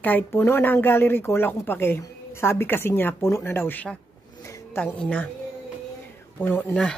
Kahit puno na ang gallery ko, wala akong pake. Sabi kasi niya, puno na daw siya. Tang ina. Puno na.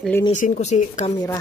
Linisin ko si camera.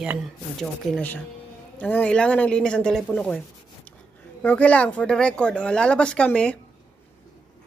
Yan, medyo okay na siya. Nangangailangan ng linis ang telepono ko eh. Okay lang, for the record, oh, lalabas kami,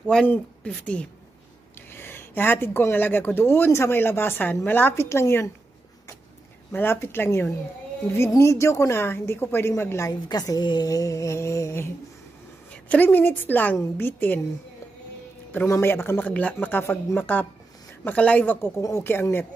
150. Ihatid ko ang alaga ko doon sa may labasan. Malapit lang yun. Malapit lang yun. Video ko na, hindi ko pwedeng mag-live kasi 3 minutes lang, bitin. Pero mamaya baka makagla, makafag, maka, maka-live ako kung okay ang net.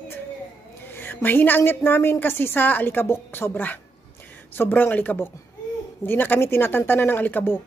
Mahina ang net namin kasi sa alikabok, sobra. Sobrang alikabok. Hindi na kami tinatantanan ng alikabok.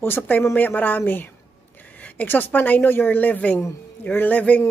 Usap tayo mamaya marami. Exhaust I know you're living. You're living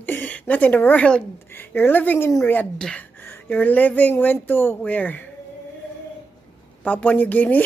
not in the world. You're living in red. You're living went to where? Papua New Guinea.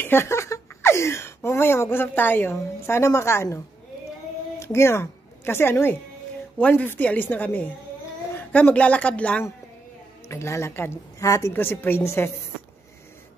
Mamaya mag-usap tayo. Sana makaano. Gina. Kasi ano eh. 150 alis na kami. Kaya maglalakad lang. Maglalakad. Hatid ko si Princess.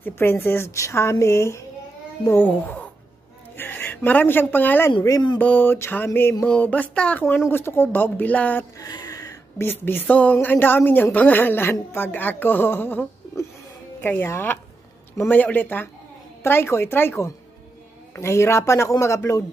Si Princess Chame Mo. Marami siyang pangalan. Rimbo, Chame Mo. Basta kung anong gusto ko. Bahog Bilat. Bisbisong. Ang dami niyang pangalan. Pag ako. Kaya, mamaya ulit ha. Try ko, i-try ko. Nahirapan akong mag-upload.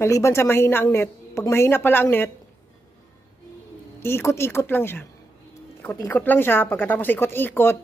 Maliban sa mahina ang net. Pag mahina pala ang net, iikot-ikot lang siya. Ikot-ikot lang siya. Pagkatapos ikot-ikot,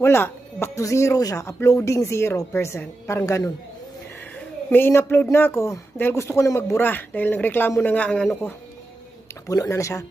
wala. Back to zero siya. Uploading 0%. Parang ganun. May in-upload na ako dahil gusto ko na magbura. Dahil nagreklamo na nga ang ano ko. Puno na na siya.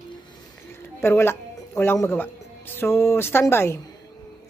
Pero wala. Wala akong magawa. So, standby.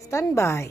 Standby.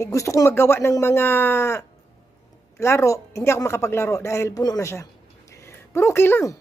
Eh, gusto kong maggawa ng mga laro. Hindi ako makapaglaro dahil puno na siya. Pero okay lang.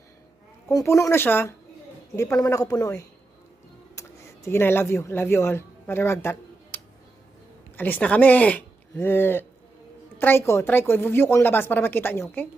Kung puno na siya, hindi pa naman ako puno eh. Sige na, I love you. Love you all. Ragtat. Alis na kami. Uh try ko, try ko, i-view ko ang labas para makita nyo, okay?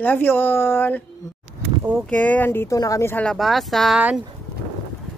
Love you all. Okay, andito na kami sa labasan.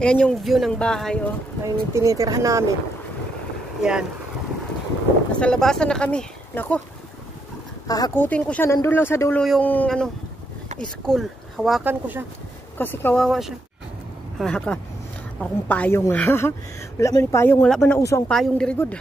Ayan yung view ng bahay, oh. Ayun yung tinitirhan namin. Yan. Nasa labasan na kami. Nako. Hahakutin ko siya. Nandun lang sa dulo yung, ano, school. Hawakan ko siya. Kasi kawawa siya. Hahaka. Akong payong, ha? wala man payong. Wala man nauso ang payong diri good.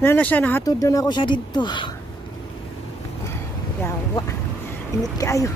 Nana siya, nahatod na ako siya dito. Yawa. Init kayo.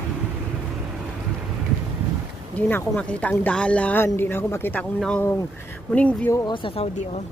Hindi na ako makita ang dalan. Hindi na ako makita kung naong muning view oh, sa Saudi oh.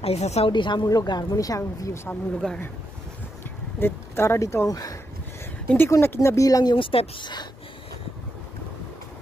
Ay sa Saudi sa among lugar. Muni siya ang view sa among lugar. Dit, tara dito. Hindi ko na nabilang yung steps.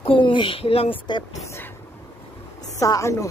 Kung ilang steps sa ano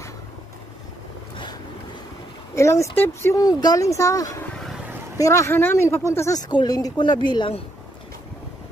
ilang steps yung galing sa tirahan namin papunta sa school hindi ko nabilang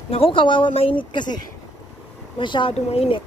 naku kawawa mainit kasi masyado mainit.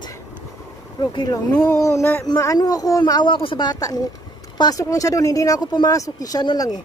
Okay lang. No na, maano ako maawa ako sa bata no, pasok lang siya doon hindi na ako pumasok siya na lang eh.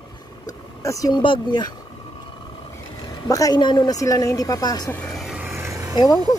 Tas yung bag niya. Baka inano na sila na hindi papasok. Ewan ko.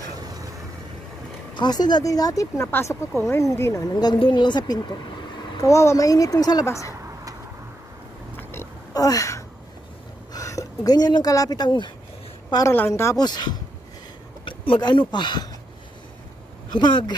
Kasi dati dati napasok ako ngayon hindi na. Hanggang doon lang sa pinto. Kawawa mainit yung sa labas. Ah, ganyan lang kalapit ang para lang. Tapos mag ano pa mag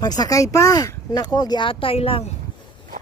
magsakay pa nako giatay lang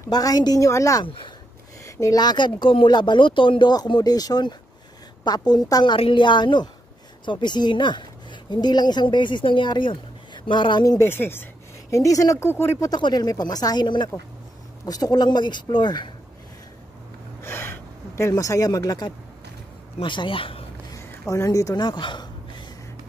baka hindi nyo alam nilakad ko mula Balutondo accommodation papuntang Arellano sa opisina hindi lang isang beses nangyari yon maraming beses hindi sa nagkukuripot ako dahil may pamasahe naman ako gusto ko lang mag-explore dahil masaya maglakad. Masaya. O, nandito na ako.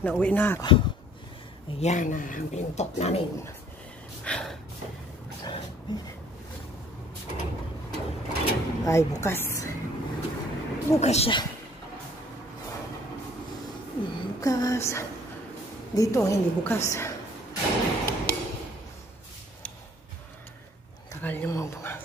Nauwi na ako. Ayan ang pintok namin. Ay, bukas. Bukas siya. Bukas. Dito, hindi bukas. Tagal niyo mga bukas.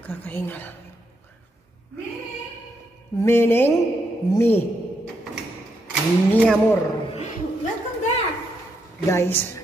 Kakahinga lang. Meaning, me. Mi amor. Guys,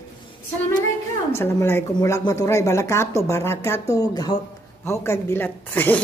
Assalamualaikum. Assalamualaikum. Mulak maturay. Balakato. Barakato. Gahok. Gahok kag dilat.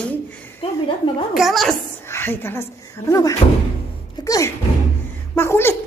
Kau bilat mabaho. kalas! Ay, kalas. Ano ba? Okay. Makulit.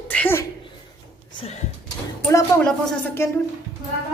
Wala pa. Wala pa sasakyan dun. Wala ka.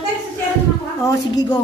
Okay, sasyaran mo ako. ah. Oh, sige go.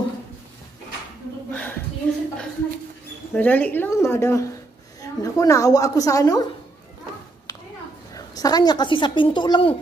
Madali lang, mada. Naku, naawa ako sa ano? Sa kanya, kasi sa pinto lang,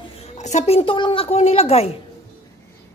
sa pinto lang ako nilagay.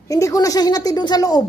Hindi ko na siya hinati doon sa loob.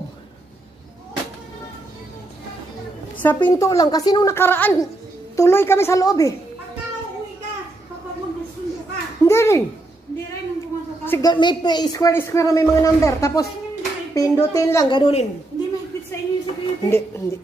Sa pinto lang, kasi nung nakaraan, tuloy kami sa loob eh. Pagka uuwi ka, kapag magsundo ka, Hindi rin. hindi rin nung pumasok ka. Sig- may square-square na may mga number. Tapos, pindutin lang, ganunin. Hindi mahigpit sa inyo security. Hindi, hindi.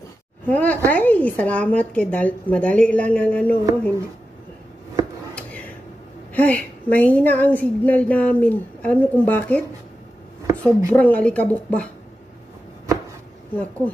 Ha, ay, salamat kay Dal. Madali lang ang ano, oh, hindi. Ay, mahina ang signal namin. Alam niyo kung bakit? Sobrang alikabok ba? Nako.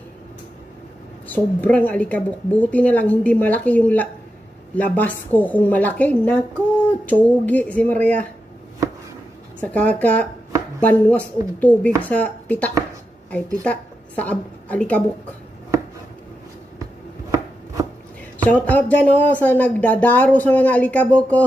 Sobrang alikabok. Buti na lang hindi malaki yung la labas ko kung malaki. Nako, chogi si Maria. Sa kaka banwas og tubig sa pita. Ay, pita sa ab- alikabok. Shout out dyan oh, sa nagdadaro sa mga alikabok ko.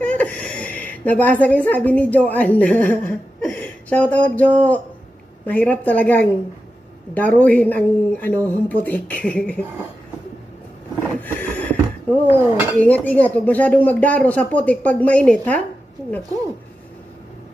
Nabasa ko yung sabi ni Joanne. Shout out Jo. Mahirap talagang daruhin ang ano, humputik. oh, ingat-ingat. Huwag masyadong magdaro sa putik pag mainit, ha? Naku.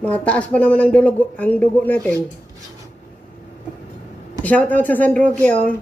Mataas pa naman ang dugo, ang dugo natin. Shout out sa San Roque, oh.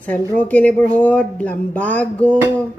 San Roque neighborhood, Lambago.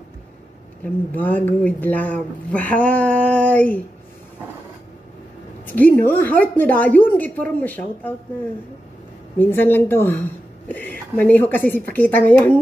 Lambago with love. Hi! Sige na, heart na dayon. Git para ma-shout out na. Minsan lang to. Maniho kasi si Pakita ngayon.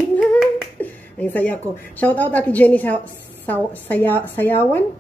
Ang saya ko. Shout out Ate Jenny sa, sa, saya, Sayawan.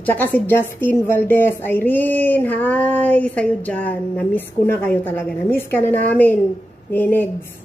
At saka si Justin Valdez. Irene, hi sa'yo dyan. Na-miss ko na kayo talaga. Na-miss ka na namin. Ninegs.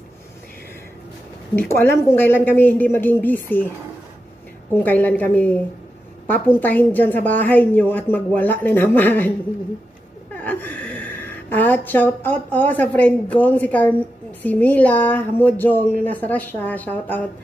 Hindi ko alam kung kailan kami hindi maging busy. Kung kailan kami papuntahin dyan sa bahay nyo at magwala na naman. at shout out oh, sa friend kong si, Car si Mila Mojong na nasa Russia. Shout out.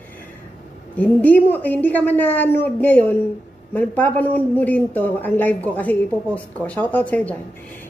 Hindi mo hindi ka man nanood ngayon, magpapanood mo din to ang live ko kasi ipopost ko. Shout out sa'yo dyan.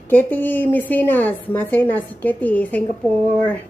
Ketty Mesinas, Masenas, Ketty, Singapore.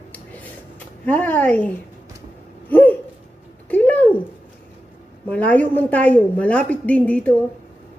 Hi! Hmm, okay lang. Malayo man tayo, malapit din dito.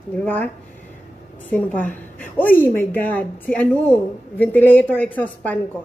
Di ba? Sino pa? Uy, my God! Si ano, ventilator exhaust fan ko.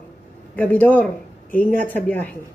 Gabidor, ingat sa biyahe.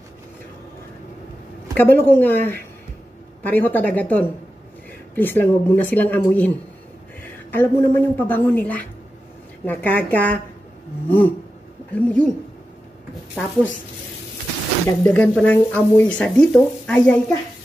Kabalo ko nga, pareho tadagaton. Please lang, huwag mo na silang amuyin. Alam mo naman yung pabango nila. Nakaka, mm, alam mo yun. Tapos, dagdagan pa ng amoy sa dito, ayay ka.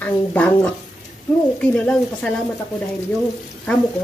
Ang bango. Pero okay na lang, pasalamat ako dahil yung amo ko,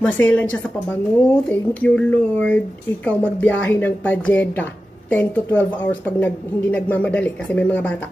maselan siya sa pabango. Thank you, Lord. Ikaw magbiyahe ng Pajeda. 10 to 12 hours pag nag, hindi nagmamadali kasi may mga bata.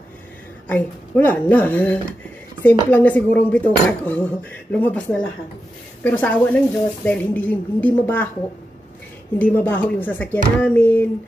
Ay, wala na. Simple lang na siguro ang bituka ko. Lumabas na lahat. Pero sa awa ng Diyos, dahil hindi, hindi mabaho, hindi mabaho yung sasakyan namin.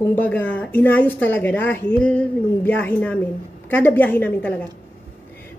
Kung baga, inayos talaga dahil nung biyahe namin, kada biyahe namin talaga.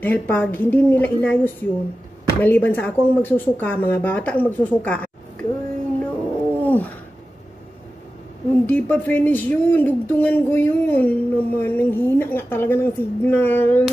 Dahil pag hindi nila inayos yun, maliban sa ako ang magsusuka, mga bata ang magsusuka, ay no, hindi pa finish yun, dugtungan ko yun. Naman, ang hina nga talaga ng signal.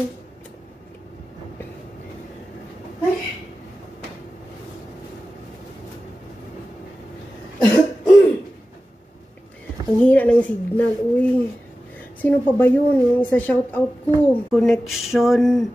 Ay, Ang hina ng signal. Uy, sino pa ba yun? Yung isa shout out ko. Connection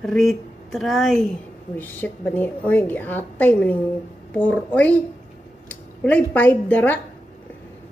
retry. Uy, shit ba ni? Uy, giatay maning 4. Uy, walay 5 dara.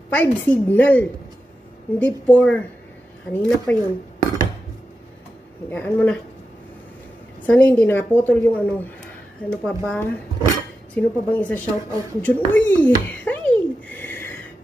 5 signal. Hindi 4. Kanina pa yun. Higaan mo na. Sana hindi nakaputol yung ano. Ano pa ba? Sino pa bang isa shout out ko dyan? Uy! Hey!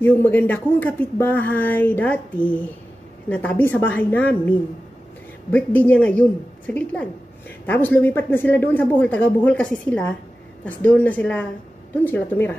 Yung maganda kong kapitbahay dati, natabi sa bahay namin. Birthday niya ngayon. Saglit lang. Tapos lumipat na sila doon sa Bohol. Taga Bohol kasi sila. Tapos doon na sila, doon sila tumira.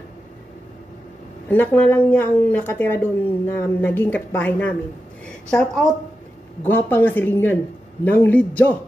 Anak na lang niya ang nakatira doon na naging kapitbahay namin. Shout out! Gwapa nga silingan ng Lidjo.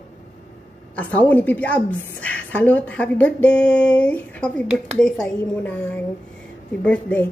Asawa ni Pipi Abs. Salute! Happy birthday! Happy birthday sa imo ng happy birthday.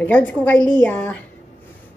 Regards ko kay Lia.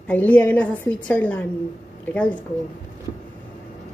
Kay Lia nasa Switzerland. Regards ko.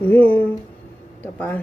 Hmm. Ito pa.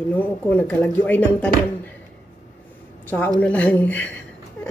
Ginoo ko, nagkalagyo ay ng tanan. Sao na lang.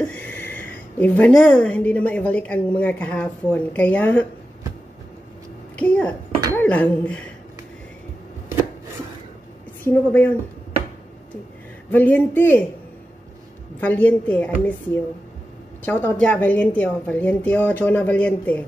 Iba na, hindi na maibalik ang mga kahapon. Kaya, kaya, wala lang. Sino pa ba yun? Valiente. Valiente, I miss you. Shout out dyan, Valiente, oh. Valiente, oh. Chona Valiente.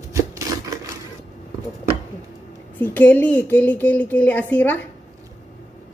Si Kelly, Kelly, Kelly, Kelly Asira.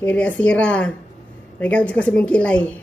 Kelly Asira. Regards ko sa mong kilay.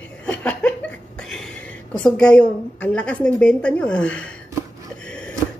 Kusog kayo. Ang lakas ng benta nyo, ah.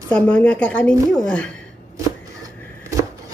Sa mga kakanin nyo, ah.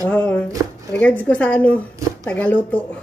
Oh, regards ko sa ano, Tagaluto.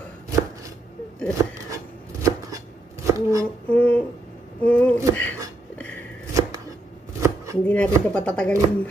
Mm, mm, mm. Hindi natin ito patatagalin.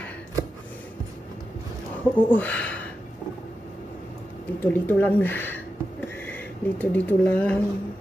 Oo. Oh, Dito, dito lang. Dito, dito lang.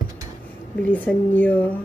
Bilisan nyo.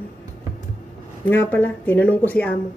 Nga pala, tinanong ko si Amo.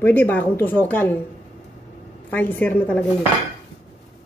Pwede ba akong tusokan? Pfizer na talaga yun.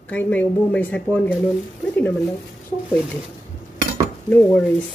Kahit may ubo, may sapon, ganun. Pwede naman daw. So, pwede. No worries.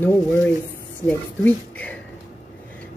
No worries. Next week.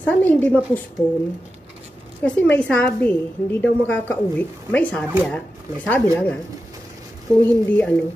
Sana hindi mapuspone. Kasi may sabi, hindi daw makakauwi. May sabi ah. May sabi lang ah. Kung hindi ano,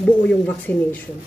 buo yung vaccination.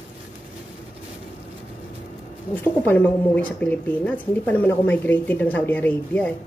Gusto ko pa namang umuwi sa Pilipinas. Hindi pa naman ako migrated ng Saudi Arabia eh.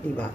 Diba?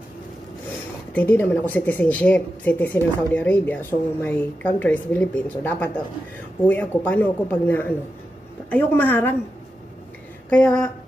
At hindi naman ako citizenship, citizen ng Saudi Arabia. So, my country is Philippines. So, dapat uh, uwi ako. Paano ako pag na ano? Ayoko maharang. Kaya,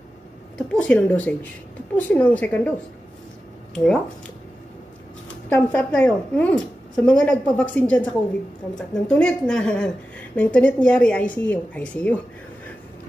tapusin ang dosage. Tapusin ang second dose. Wala? Thumbs up tayo. Mm. Sa mga nagpa-vaccine dyan sa COVID. Thumbs up. Nang tunit na, nang tunit niyari, ICU. ICU.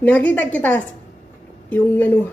Nakita kita yung ano,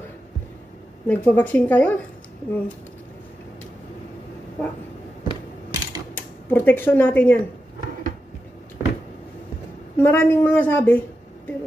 nagpa-vaccine kayo? Mm. Protection natin yan. Maraming mga sabi, pero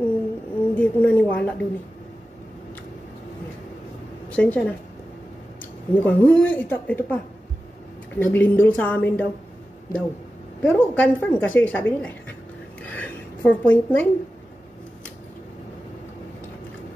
hindi ko naniwala doon eh. Sensya na. Hindi ko, ito, ito pa. Naglindol sa amin daw. Daw. Pero confirm kasi sabi nila. 4.9.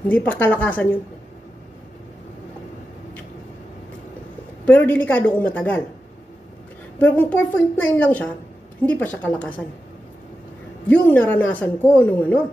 Hindi pa kalakasan yun. Pero delikado kung matagal. Pero kung 4.9 lang siya, hindi pa siya kalakasan. Yung naranasan ko nung ano,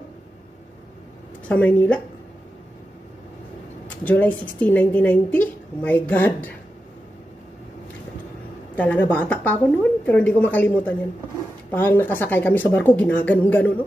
sa Maynila. July 16, 1990. Oh my God. Talaga bata pa ako noon, pero hindi ko makalimutan yan. Parang nakasakay kami sa barko, ginaganon-ganon, no?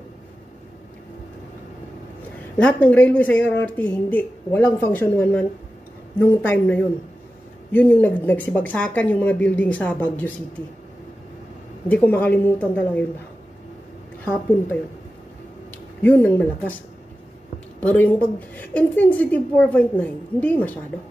Lahat ng railway sa LRT, hindi. Walang function one man nung time na yun. Yun yung nag, nagsibagsakan yung mga building sa Baguio City. Hindi ko makalimutan talaga yun. Hapon pa yun. Yun ang malakas. Pero yung pag intensity 4.9, hindi masyado.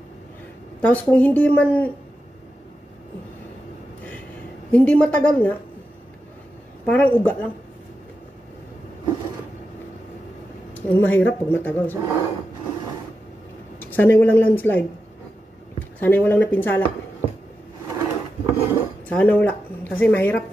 Tapos kung hindi man hindi matagal nga, parang uga lang. Yung mahirap pag matagal siya. Sana'y walang landslide. Sana'y walang napinsala. Sana wala. Kasi mahirap.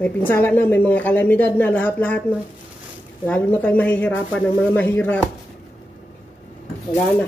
May pinsala na, may mga kalamidad na, lahat-lahat na. Lalo na tayo mahihirapan ng mga mahirap. Wala na.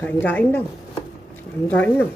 Kain-kain lang. Kain-kain lang.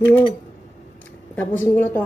Hmm. Tapusin ko na to.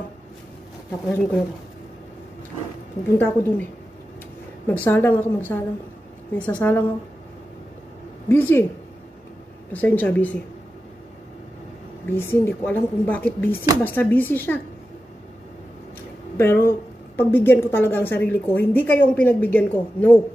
Tapusin ko na to. Pupunta ako dun eh. Magsalang ako, magsalang. May sasalang ako. Busy. Pasensya, busy. Busy, hindi ko alam kung bakit busy. Basta busy siya. Pero, pagbigyan ko talaga ang sarili ko. Hindi kayo ang pinagbigyan ko. No.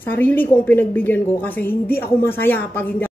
Sarili kong pinagbigyan ko kasi hindi ako masaya pag hindi